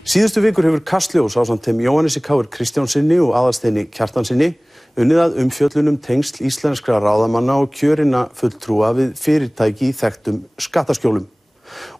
Síðustu vikur hefur Kastljós á samt þeim Jóhannessi Káur Kristjánsinni og aðalsteini Kjartansinni unnið að umfjöllunum tengsl íslenskra ráðamanna og kjörina fulltrúa við fyrirtæki í þekktum skattaskjólum.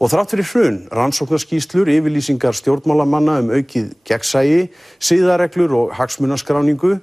Og þrátt fyrir hrun, rannsóknarskýslur, yfirlýsingar stjórnmálamanna um aukið gegnsægi, síðareglur og hagsmunaskráningu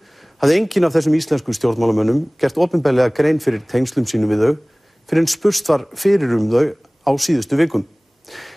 hafði engin af þessum íslensku stjórnmálamönnum gert ofinbeglega grein fyrir tengslum sínum við þau fyrir en spurst var fyrir um þau á síðustu vikum.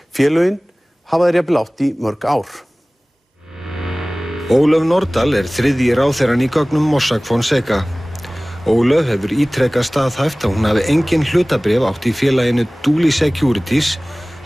Félögin hafa þeir jafnvel átt í mörg ár. Ólöf Nordal er þriðji ráþeran í gögnum Mossack Fonseca. Ólöf hefur ítrekka staðhæft að hún hafi engin hlutabref átt í félaginu Dooley Securities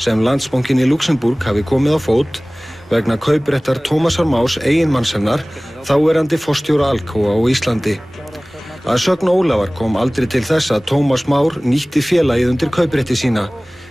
sem landsbónkin í Luxemburg hafi komið á fót vegna kauprættar Tómasar Más eiginmannsennar þáerandi fórstjóra Alcoa á Íslandi. Að sögn Ólafar kom aldrei til þess að Tómas Már nýtti félagið undir kauprætti sína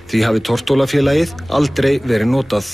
því hafi Tortólafélagið aldrei verið notað.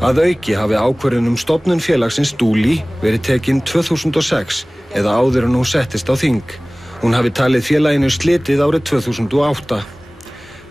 Að auki hafi ákverðunum stopnun félagsins Dúli verið tekinn 2006 eða áður en hún settist á þing. Hún hafi talið félaginu slitið árið 2008.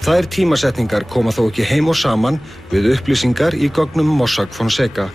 Þær tímasetningar koma þó ekki heim og saman við upplýsingar í gögnum Mossack Fonseca.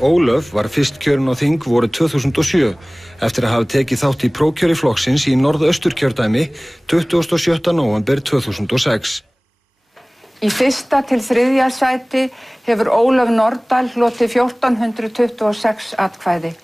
Ólöf var fyrst kjörun á þing voru 2007 eftir að hafa tekið þátt í prókjöri flokksins í norðausturkjördæmi 27. november 2006. Í fyrsta til þriðja sæti hefur Ólaf Nordal hlotið 1426 atkvæði.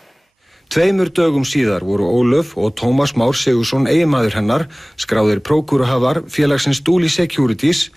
Tveimur dögum síðar voru Ólöf og Tómas Már Sigursson eiginmaður hennar skráðir prókuruhafar félagsins Dooley Securities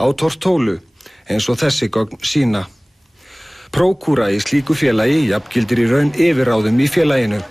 á Tortólu eins og þessi gogn sína. Prókura í slíku félagi jafngildir í raun yfirráðum í félaginu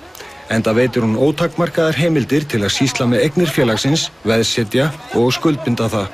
enda veitur hún ótakmarkaðar heimildir til að sísla með egnir félagsins, veðsetja og skuldbinda það.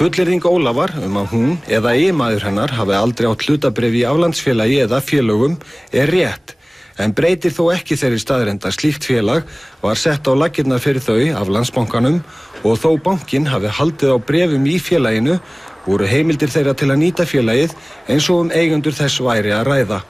Fullirðing Ólafar um að hún eða eiginmaður hennar hafi aldrei átt hlutabref í aflandsfélagi eða félögum er rétt en breytir þó ekki þeirri staðrenda slíkt félag var sett á lakirna fyrir þau af landsbankanum og þó bankin hafi haldið á brefum í félaginu voru heimildir þeirra til að nýta félagið eins og um eigundur þess væri að ræða.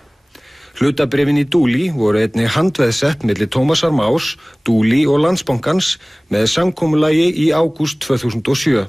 Hlutabrefin í Dúli voru einni handveðsett millir Tómasar Más, Dúli og Landsbankans með samkómulagi í ágúst 2007.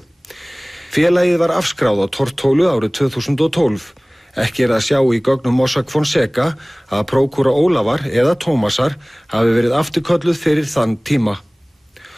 Félagið var afskráð á Tortólu árið 2012. Ekki er að sjá í gögnum Mossack Fonseca að prókúra Ólafar eða Tómasar hafi verið afturkölluð fyrir þann tíma.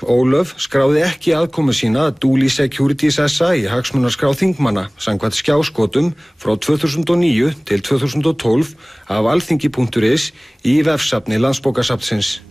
Ólöf skráði ekki aðkomu sína að Dooley Securities SA í hagsmunarskráð þingmanna sangvært skjáskotum frá 2009 til 2012 af alþingi.is í vefsafni landsbókasapsins.